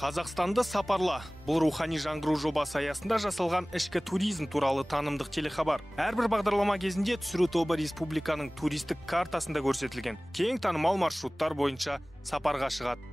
қазақстанды сапарла. Бұл рухани жаңғыру жобасы аясында жасалған ішкі туризм туралы танымдық телехабар. Әрбір бағдарлама кезінде түсіру тобы республиканың туристік картасында көрсетілген. Кең танымал маршруттар бойынша сапарға шығады.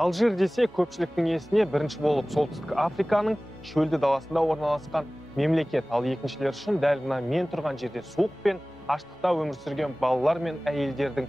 Алжир десе көпшіліктің есіне бірінші болып солтүстік африканың шөлді даласында орналасқан мемлекет. Ал екіншілер үшін дәл мына мен тұрған жерде суық пен аштықта өмір сүрген балалар мен әйелдердің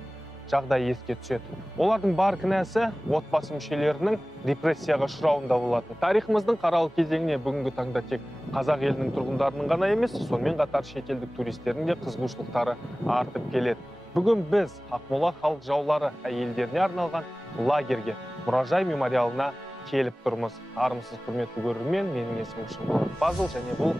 жағдайы еске түседі. Олардың бар кінәсі отбасы мүшелерінің репрессияға ұшырауында болатын. Тарихымыздың қаралы кезеңіне бүгінгі таңда тек қазақ елінің тұрғындарының ғана емес сонымен қатар шетелдік туристердің де қызығушылықтары артып келеді. Бүгін біз ақмола халық жаулары әйелдеріне арналған лагерьге мұражай мемориалына келіп тұрмыз. Армысыз құрметті көрермен менің есімім шынболат фазыл және бұл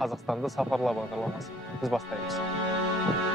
қазақстанды сапарла бағдарламасы. Біз бастаймыз.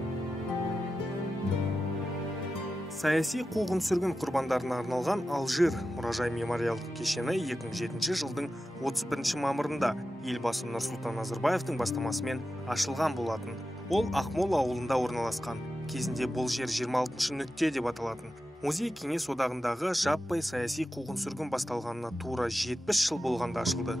Саяси қуғын сүргін құрбандарына арналған алжир мұражай мемориалдық кешені 2007 жылдың 31 мамырында елбасы нұрсұлтан назарбаевтың бастамасымен ашылған болатын. Ол ақмол ауылында орналасқан кезінде бұл жер 26 нүкте деп аталатын. Музей кеңес одағындағы жаппай саяси қуғын сүргін басталғанына тура 70 жыл болғанда ашылды.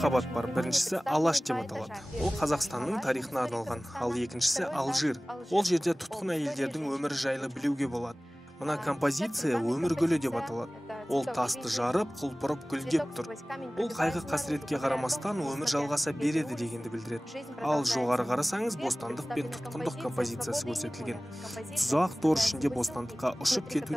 Қабат бар. Біріншісі алаш деп аталады. Ол қазақстанның тарихына арналған. Ал екіншісі алжир. Ол жерде тұтқын әйелдердің өмірі жайлы білуге болады. Мына композиция өмір гүлі деп аталады. Ол тасты жарып құлпырып гүлдеп тұр. Ол қайғы қасіретке қарамастан өмір жалғаса береді дегенді білдіреді. Ал жоғары қарасаңыз бостандық пен тұтқындық композициясы көрсетілген. Тұзақ тор ішінде бостандыққа ұшып кету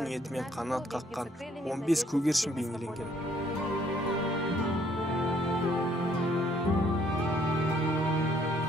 ниетімен қанат қаққан 15 көгершін бейнеленген.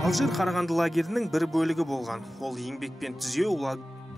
Алжир қарағанды лагерінің бір бөлігі болған. Ол еңбекпен түзеу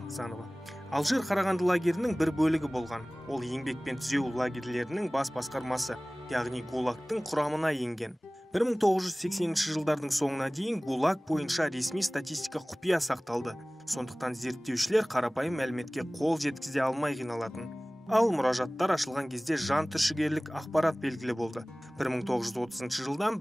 занова алжир қарағанды лагерінің бір бөлігі болған. Ол еңбекпен түзеу лагерлерінің бас басқармасы яғни гулагтың құрамына енген. 1980 жылдардың соңына дейін гулаг бойынша ресми статистика құпия сақталды. Сондықтан зерттеушілер қарапайым мәліметке қол жеткізе алмай қиналатын. Ал мұражаттар ашылған кезде жан түршігерлік ақпарат белгілі болды. 1930 жылдан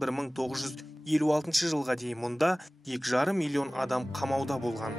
1956 жылға дейін мұнда екі жарым миллион адам қамауда болған.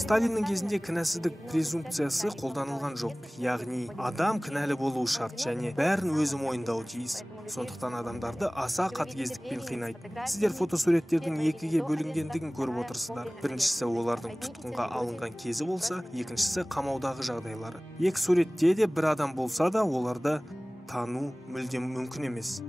Сталиннің кезінде кінәсіздік презумпциясы қолданылған жоқ. Яғни адам кінәлі болуы шарт және бәрін өзі мойындауы тиіс. Сондықтан адамдарды аса қатыгездікпен қинайды. сіздер фотосуреттердің екіге бөлінгендігін көріп отырсыздар. біріншісі олардың тұтқынға алынған кезі болса екіншісі қамаудағы жағдайлары. Екі суретте де бір адам болса да оларды тану мүлдем мүмкін емес.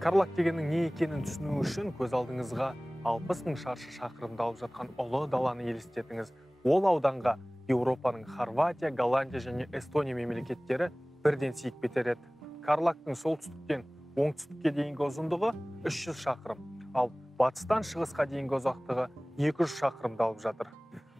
Карлаг дегеннің не екенін түсіну үшін көз алдыңызға алпыс мың шаршы шақырымды алып жатқан ұлы даланы елестетіңіз. Ол ауданға еуропаның хорватия голландия және эстония мемлекеттері бірден сиіп кетер еді. Карлагтың солтүстіктен оңтүстікке дейінгі ұзындығы 300 шақырым ал батыстан шығысқа дейінгі ұзақтығы 200 шақырымды алып жатыр.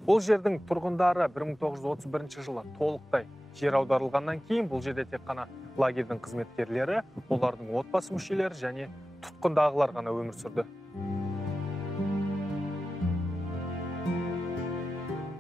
Бұл жердің тұрғындары 1931 жылы толықтай жер аударылғаннан кейін бұл жерде тек қана лагерьдің қызметкерлері олардың отбасы мүшелері және тұтқындағылар ғана өмір сүрді.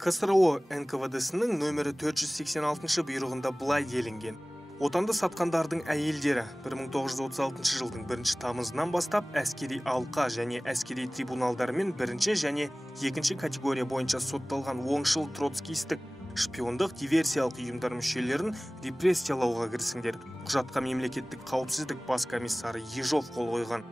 Ксро нквд-сінің нөмірі 486 бұйрығында былай делінген. Отанды сатқандардың әйелдері. 1936 жылдың 1 тамызынан бастап әскери алқа және әскери трибуналдармен бірінші және екінші категория бойынша сотталған оңшыл троцкистік шпиондық диверсиялық ұйымдар мүшелерін репрессиялауға кірісіңдер. Құжатқа мемлекеттік қауіпсіздік бас комиссары ежов қол қойған.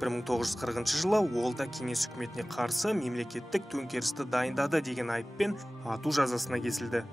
1940 жылы ол да кеңес үкіметіне қарсы мемлекеттік төңкерісті дайындады деген айыппен ату жазасына кесілді.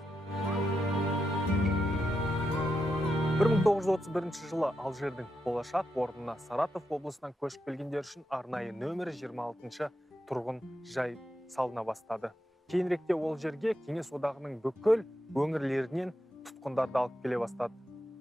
1931 жылы алжирдің болашақ орнына саратов облысынан көшіп келгендер үшін арнайы нөмірі 26 тұрғын жай салына бастады. Кейініректе ол жерге кеңес одағының бүкіл өңірлерінен тұтқындарды алып келе бастады.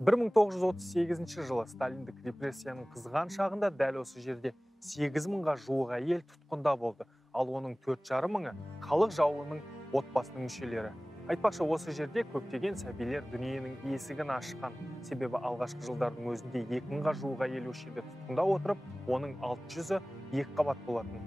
1938 жылы сталиндік репрессияның қызған шағында дәл осы жерде 8 мыңға жуық әйел тұтқында болды. Ал оның төрт жарым мыңы халық жауының отбасының мүшелері. Айтпақшы осы жерде көптеген сәбилер дүниенің есігін ашқан. Себебі алғашқы жылдардың өзінде екі мыңға жуық әйел жерде тұтқында отырып оның алты жүзі екі қабат болатын.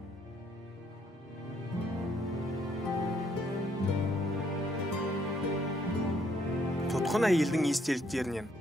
Тұтқын әйелдің естеліктерінен.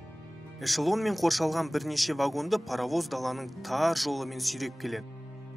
Эшелонмен қоршалған бірнеше вагонды паровоз даланың тар жолымен сүйреп келеді.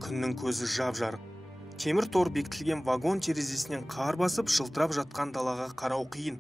Күннің көзі жап жарық темір тор бекітілген вагон терезесінен қар басып жылтырап жатқан далаға қарау қиын.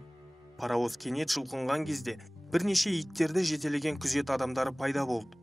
Паровоз кенет жұлқынған кезде бірнеше иттерді жетелеген күзет адамдары пайда болды.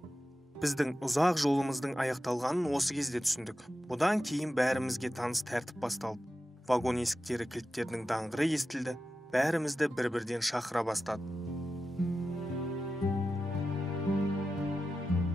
Біздің ұзақ жолымыздың аяқталғанын осы кезде түсіндік. Бұдан кейін бәрімізге таныс тәртіп басталды. Вагон есіктері кілттерінің даңғыры естілді. Бәрімізді бір бірден шақыра бастады.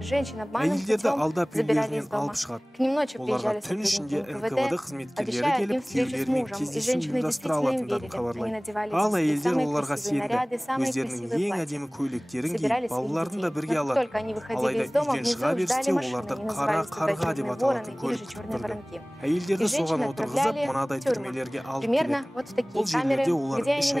женщин обманным путем алдап забирали из дома. алып шығады К ним ночью оларға приезжали түн ішінде сотрудники нквд НКВД, қызметкерлері обещая им келіп встречу с күйеулерімен мужем, и кездесу женщины ұйымдастыра действительно им алатындарын верили. Они хабарлайды надевали ал себе әйелдер самые оларға красивые сенді наряды, самые өздерінің красивые ең платья. әдемі көйлектерін Собирали киіп балаларын да своих бірге детей. Но алады как только они выходили алайда из дома, үйден внизу шыға берісте ждали машины, оларды они қара назывались тогда қарға деп черные аталатын вороны или көлік же черные күттірді воронки. әйелдерді И соған женщин отырғызып отправляли мынадай в тюрьмы. түрмелерге алып Примерно келеді вот в такие бұл камеры, жерлерде олар где үш они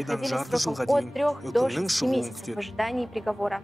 айдан находились жарты сроком жылға от дейін 3 до үкімнің 6 шығуын месяцев в күтеді ожидании приговора.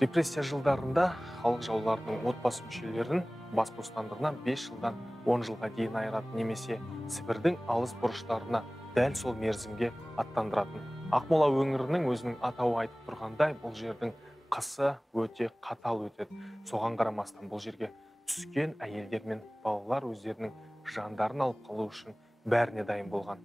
Репрессия жылдарында халық жауларының отбасы мүшелерін бас бостандығынан 5 жылдан 10 жылға дейін айыратын немесе сібірдің алыс бұрыштарына дәл сол мерзімге аттандыратын. Ақмола өңірінің өзінің атауы айтып тұрғандай бұл жердің қысы өте қатал өтеді. Соған қарамастан бұл жерге түскен әйелдер мен балалар өздерінің жандарын алып қалу үшін бәріне дайын болған.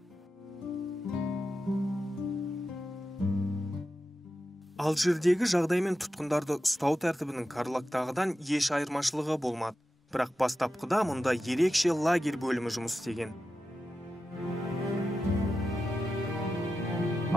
Алжирдегі жағдай мен тұтқындарды ұстау тәртібінің карлактағыдан еш айырмашылығы болмады. Бірақ бастапқыда мұнда ерекше лагерь бөлімі жұмыс істеген.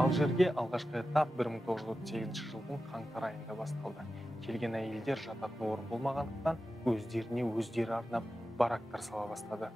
Алжирге алғашқы этап 1938 жылдың қаңтар айында басталды. Келген әйелдер жататын орын болмағандықтан өздеріне өздері арнап барактар сала бастады.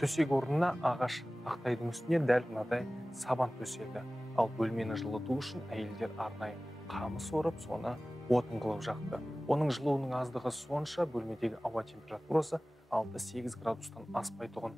Төсек орнына ағаш тақтайдың үстіне дәл мынадай сабан төселді ал бөлмені жылыту үшін әйелдер арнайы қамыс орып соны отын қылып жақты. Оның жылуының аздығы сонша бөлмедегі ауа температурасы 6-8 градустан аспайтұғын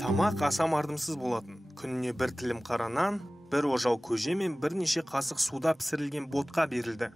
тамақ аса мардымсыз болатын. Күніне бір тілім қара нан бір ожау көже мен бірнеше қасық суда пісірілген ботқа берілді.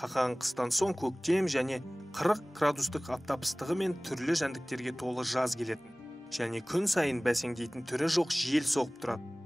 Қақаған қыстан соң көктем және 40 градустық аптап ыстығы мен түрлі жәндіктерге толы жаз келетін және күн сайын бәсеңдейтін түрі жоқ жел соғып тұрады.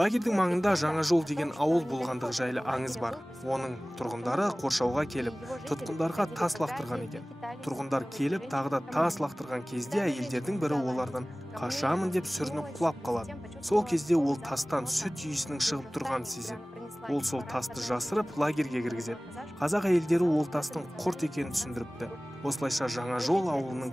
Лагерьдің маңында жаңа жол деген ауыл болғандығы жайлы аңыз бар. Оның тұрғындары қоршауға келіп тұтқындарға тас лақтырған екен. Тұрғындар келіп тағы да тас лақтырған кезде әйелдердің бірі олардан қашамын деп сүрініп құлап қалады. Сол кезде ол тастан сүт иісінің шығып тұрғанын сезеді. Ол сол тасты жасырып лагерьге кіргізеді. Қазақ әйелдері ол тастың құрт екенін түсіндіріпті. Осылайша жаңа жол ауылының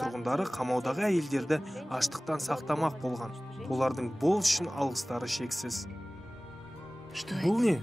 тұрғындары қамаудағы әйелдерді аштықтан сақтамақ болған. Олардың бұл үшін алғыстары шексіз. Бұл не?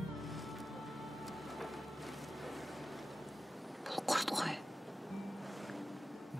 Бұл құрт қой.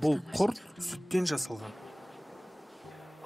Бұл құрт сүттен жасалған.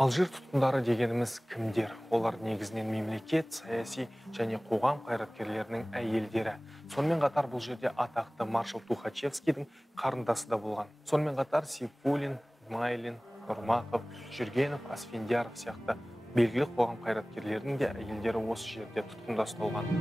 Алжир тұтқындары дегеніміз кімдер? Олар негізінен мемлекет саяси және қоғам қайраткерлерінің әйелдері. Сонымен қатар бұл жерде атақты маршал тухачевскийдің қарындасы да болған. Сонымен қатар сейфуллин майлин нұрмақов жүргенов асфендияров сияқты белгілі қоғам қайраткерлерінің де әйелдері осы жерде тұтқында ұсталған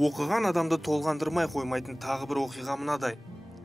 оқыған адамды толғандырмай қоймайтын тағы бір оқиға мынадай.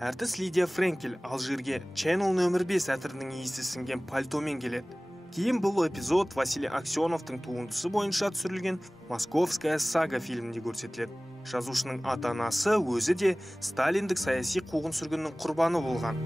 Әртіс лидия френкель алжирге ченнел нөмір 5 әтірінің иісі сіңген пальтомен келеді. Кейін бұл эпизод василий аксеновтың туындысы бойынша түсірілген московская сага фильмінде көрсетіледі. Жазушының ата анасы өзі де сталиндік саяси қуғын сүргіннің құрбаны болған.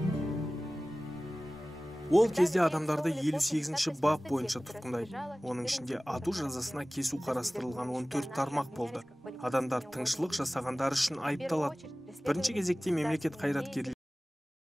Ол кезде адамдарды 58-ші бап бойынша тұтқындайды. Оның ішінде ату жазасына кесу қарастырылған 14 тармақ болды. Адамдар тыңшылық жасағандар үшін айыпталады. Бірінші кезекте мемлекет қайраткерлері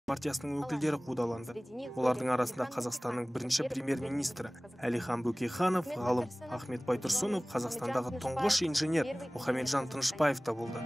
партиясының өкілдері қудаланды. Олардың арасында қазақстанның бірінші премьер-министрі әлихан бөкейханов ғалым ахмет байтұрсынов қазақстандағы тұңғыш инженер мұхамеджан тынышбаев та болды.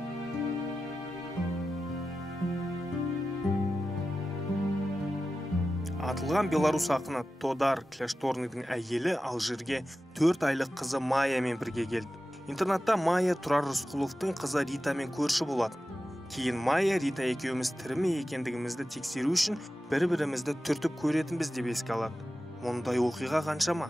Атылған белорус ақыны тодар кляшторныйдың әйелі алжирге төрт айлық қызы майямен бірге келді. Интернатта майя тұрар рысқұловтың қызы ритамен көрші болады кейін майя рита екеуміз тірі ме екендігімізді тексеру үшін бір бірімізді түртіп көретінбіз деп еске алады мұндай оқиға қаншама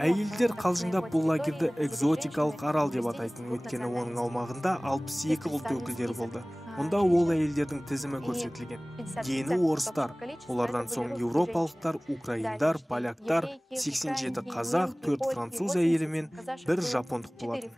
әйелдер қалжыңдап бұл лагерді экзотикалық арал деп атайтын. Өйткені оның аумағында 62 ұлт өкілдері болды. Мұнда ол әйелдердің тізімі көрсетілген. дені орыстар олардан соң еуропалықтар украиндар поляктар 87 қазақ 4 француз әйелі мен бір жапондық болатын.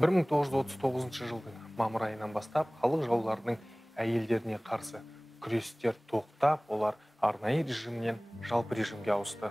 бір мың тоғыз жүз отыз тоғызыншы жылдың мамыр айынан бастап халық жауларының әйелдеріне қарсы күрестер тоқтап олар арнайы режимнен жалпы режимге ауысты.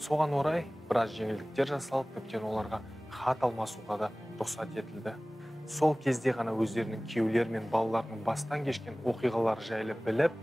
Соған орай біраз жеңілдіктер жасалып тіптен оларға хат алмасуға да рұқсат етілді. Сол кезде ғана өздерінің күйеулері мен балаларының бастан кешкен оқиғалары жайлы біліп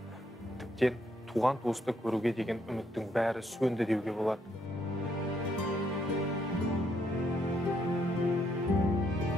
тіптен туған туысты көруге деген үміттің бәрі сөнді деуге болады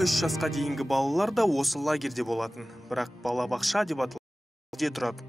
үш жасқа дейінгі балалар да осы лагерьде болатын. Бірақ балабақша деп аталады тұрады.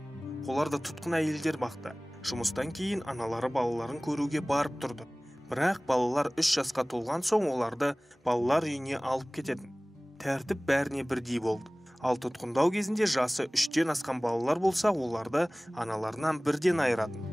Оларда тұтқын әйелдер бақты. Жұмыстан кейін аналары балаларын көруге барып тұрды. Бірақ балалар үш жасқа толған соң оларды балалар үйіне алып кететін. Тәртіп бәріне бірдей болды. Ал тұтқындау кезінде жасы үштен асқан балалар болса оларды аналарынан бірден айыратын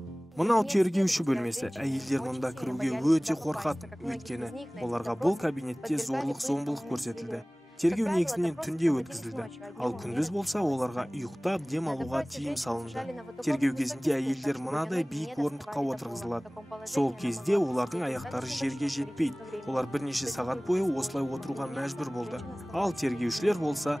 мынау тергеуші бөлмесі. Әйелдер мұнда кіруге өте қорқатын өйткені оларға бұл кабинетте зорлық зомбылық көрсетілді. Тергеу негізінен түнде өткізілді. Ал күндіз болса оларға ұйықтап дем алуға тыйым салынды. Тергеу кезінде әйелдер мынадай биік орындыққа отырғызылады. сол кезде олардың аяқтары жерге жетпейді. Олар бірнеше сағат бойы осылай отыруға мәжбүр болды. Ал тергеушілер болса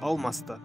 алмасты.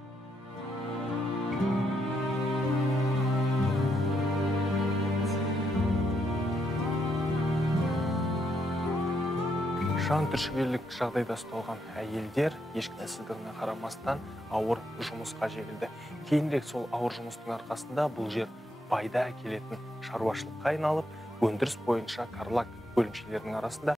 Жан түршігерлік жағдайда ұсталған әйелдер ешкінәсіздігіне қарамастан ауыр жұмысқа жегілді. Кейінірек сол ауыр жұмыстың арқасында бұл жер пайда әкелетін шаруашылыққа айналып өндіріс бойынша карлак бөлімшелерінің арасында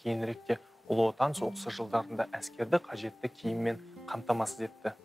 кейініректе ұлы отан соғысы жылдарында әскерді қажетті киіммен қамтамасыз етті.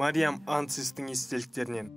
Мариам анцистің естеліктерінен.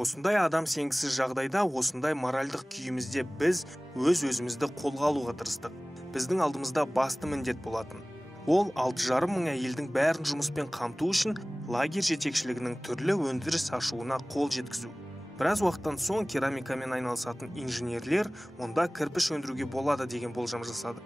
Осындай адам сенгісіз жағдайда осындай моральдық күйімізде біз өз өзімізді қолға алуға тырыстық. Біздің алдымызда басты міндет болатын. Ол алты жарым мың әйелдің бәрін жұмыспен қамту үшін лагерь жетекшілігінің түрлі өндіріс ашуына қол жеткізу. Біраз уақыттан соң керамикамен айналысатын инженерлер мұнда кірпіш өндіруге болады деген болжам жасады.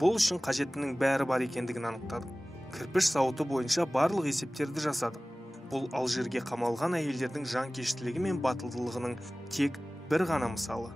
Бұл үшін қажеттінің бәрі бар екендігін анықтадық. Кірпіш зауыты бойынша барлық есептерді жасадық. Бұл алжирге қамалған әйелдердің жанкештілігі мен батылдылығының тек бір ғана мысалы.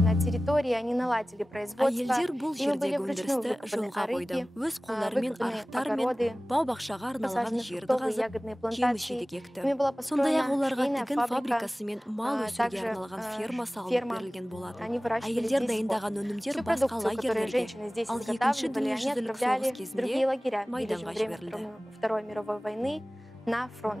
Территории они наладили производство. Әйелдер бұл жердегі өндірісті жолға қойды. Өз қолдарымен арықтар мен бау бақшаға арналған жерді қазып, жеміс жидек екті. Сондай ақ оларға тігін фабрикасы мен мал өсіруге арналған ферма салынып берілген болатын. Әйелдер дайындаған өнімдер басқа лагерлерге, ал екінші дүниежүзілік соғыс кезінде майданға жіберілді. Второй мировой войны на фронт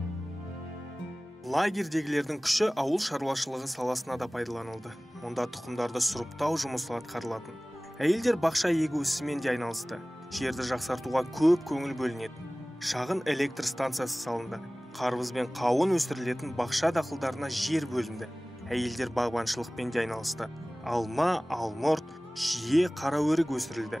лагерьдегілердің күші ауыл шаруашылығы саласына да пайдаланылды мұнда тұқымдарды сұрыптау жұмысы атқарылатын. Әйелдер бақша егу ісімен де айналысты. Жерді жақсартуға көп көңіл бөлінеді шағын электр станциясы салынды. Қарбыз бен қауын өсірілетін бақша дақылдарына жер бөлінді. Әйелдер бағбаншылықпен де айналысты. Алма алмұрт жиі қараөрік өсірілді.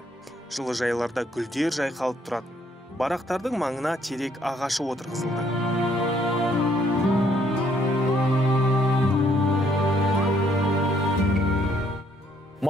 Жылыжайларда гүлдер жайқалып тұрады барақтардың маңына терек ағашы отырғызылды.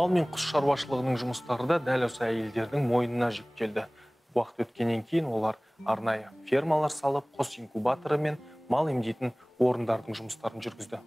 Мал мен құс шаруашылығының жұмыстары да дәл осы әйелдердің мойнына жүктелді уақыт өткеннен кейін олар арнайы фермалар салып құс инкубаторы мен мал емдейтін орындардың жұмыстарын жүргізді.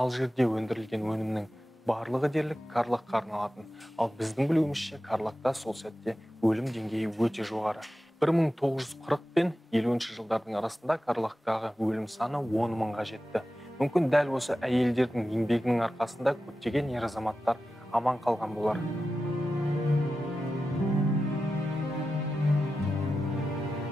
Ал жерде өндірілген өнімнің барлығы дерлік карлыққа арналатын. Ал біздің білуімізше карлықта сол сәтте өлім деңгейі өте жоғары. 1940 пен 50 жылдардың арасында карлықтағы өлім саны 10 мыңға жетті. Мүмкін дәл осы әйелдердің еңбегінің арқасында көптеген ер азаматтар аман қалған болар.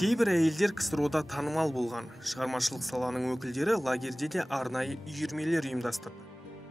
Кейбір әйелдер ксро да танымал болған. Шығармашылық саланың өкілдері лагерьде де арнайы үйірмелер ұйымдастырды.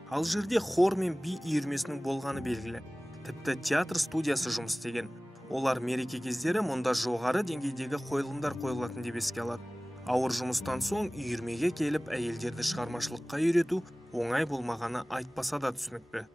Ал жерде хор мен би үйірмесінің болғаны белгілі. Тіпті театр студиясы жұмыс істеген. Олар мереке кездері мұнда жоғары деңгейдегі қойылымдар қойылатын деп еске алады. Ауыр жұмыстан соң үйірмеге келіп әйелдерді шығармашылыққа үйрету оңай болмағаны айтпаса да түсінікті.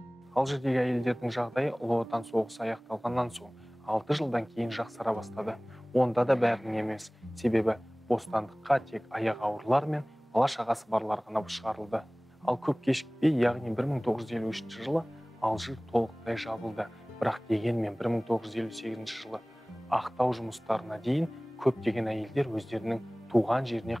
Ал жердегі әйелдердің жағдайы ұлы отан соғысы аяқталғаннан соң алты жылдан кейін жақсара бастады. Онда да бәрінің емес. Себебі бостандыққа тек аяғы ауырлар мен бала шағасы барлар ғана шығарылды. Ал көп кешікпей яғни 1953 жылы алжир толықтай жабылды. Бірақ дегенмен 1958 жылы ақтау жұмыстарына дейін көптеген әйелдер өздерінің туған жеріне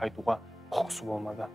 қайтуға құқысы болмады.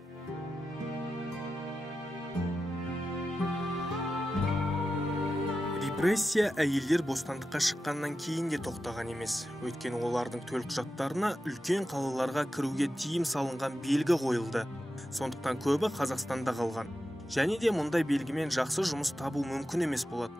Репрессия әйелдер бостандыққа шыққаннан кейін де тоқтаған емес. Өйткені олардың төлқұжаттарына үлкен қалаларға кіруге тиым салынған белгі қойылды. Сондықтан көбі қазақстанда қалған. Және де мұндай белгімен жақсы жұмыс табу мүмкін емес болады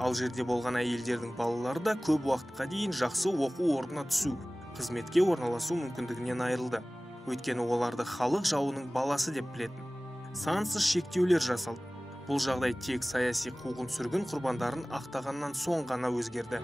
ал жерде болған әйелдердің балалары да көп уақытқа дейін жақсы оқу орнына түсу қызметке орналасу мүмкіндігінен айырылды. Өйткені оларды халық жауының баласы деп білетін. Сансыз шектеулер жасалды. Бұл жағдай тек саяси қуғын сүргін құрбандарын ақтағаннан соң ғана өзгерді.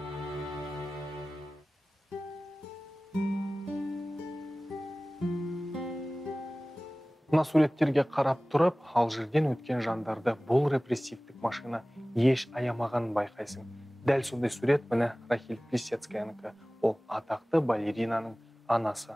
Мына суреттерге қарап тұрып алжирден өткен жандарды бұл репрессивтік машина еш аямағанын байқайсың. Дәл сондай сурет міне рахиль плисецкаянікі ол атақты балеринаның анасы.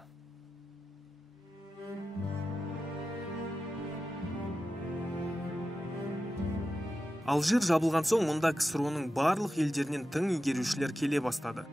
Алжир жабылған соң мұнда ксро барлық елдерінен тың игерушілер келе бастады.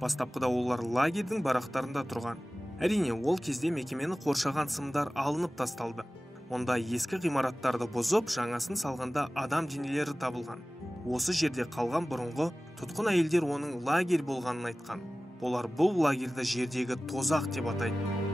Бастапқыда олар лагерьдің барақтарында тұрған. Әрине ол кезде мекемені қоршаған сымдар алынып тасталды. Онда ескі ғимараттарды бұзып жаңасын салғанда адам денелері табылған. Осы жерде қалған бұрынғы тұтқын әйелдер оның лагерь болғанын айтқан. Олар бұл лагерьді жердегі тозақ деп атайды.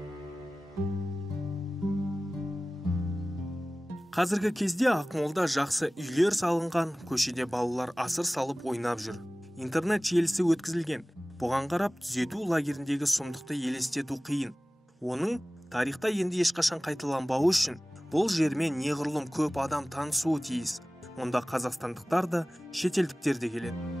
Қазіргі кезде ақмолда жақсы үйлер салынған көшеде балалар асыр салып ойнап жүр. Интернет желісі өткізілген. Бұған қарап түзету лагеріндегі сұмдықты елестету қиын. Оның тарихта енді ешқашан қайталанбауы үшін бұл жермен неғұрлым көп адам танысуы тиіс. Онда қазақстандықтар да шетелдіктер де келеді.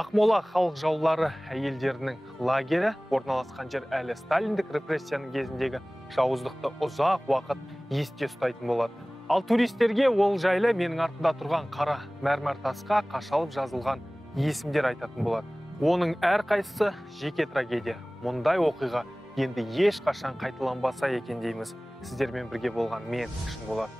Ақмола халық жаулары әйелдерінің лагері орналасқан жер әлі сталиндік репрессияның кезіндегі жауыздықты ұзақ уақыт есте ұстайтын болады. Ал туристерге ол жайлы менің артында тұрған қара мәрмәр тасқа қашалып жазылған есімдер айтатын болады. Оның әрқайсысы жеке трагедия. Мұндай оқиға енді ешқашан қайталанбаса екен дейміз. Сіздермен бірге болған мен шынболат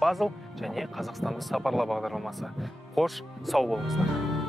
пазыл және қазақстанды сапарла бағдарламасы. Қош сау болыңыздар.